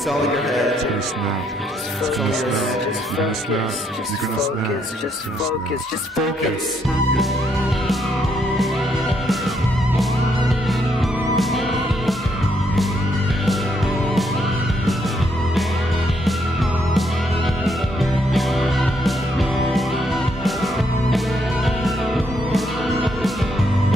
It's all in your head. You're gonna snap. Just focus. Just focus. Just focus. Just focus. Just focus. Just focus.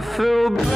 filled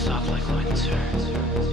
soft like winter.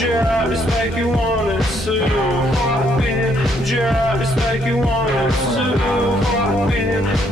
just like you it to. Just like you it to.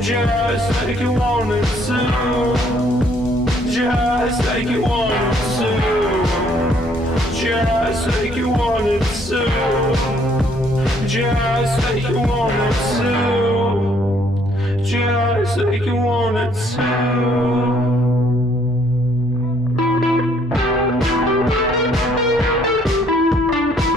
Just like you it to.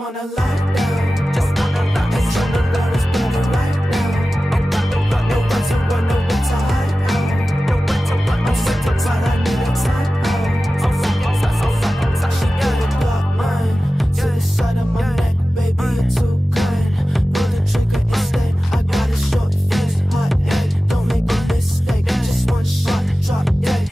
Wanna lie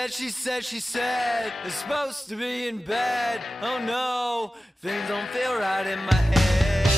said, she said, she said, it's supposed to be in bed. Oh no, things don't feel right in my head.